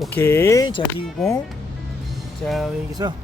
오케이. 자 기구공. 자 여기서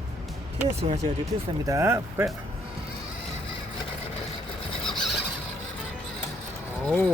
테스트 해야지. 아주 테스트 합니다. 볼까요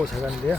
오잘 갔는데요.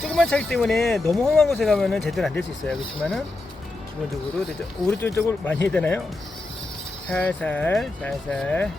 조그만 차기 때문에 너무 험한 곳에 가면은 제대로 안 될 수 있어요. 그렇지만은 기본적으로 이제 오른쪽 쪽을 많이 해야 되나요? 살살 살살.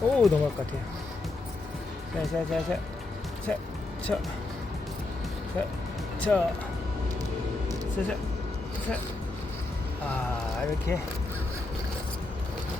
오 넘어갈 것 같아요 자자자 자 자 자 자, 자, 자, 자, 아 이렇게,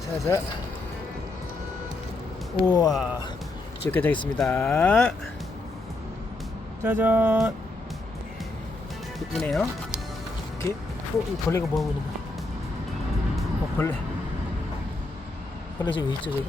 자, 자, 우와, 여기까지 하겠습니다. 짜잔, 예쁘네요. 이렇게, 어, 이 벌레가 뭐 하고 있는 거야? 어, 벌레, 벌레 저기 왜 있죠 저기?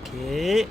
오케이.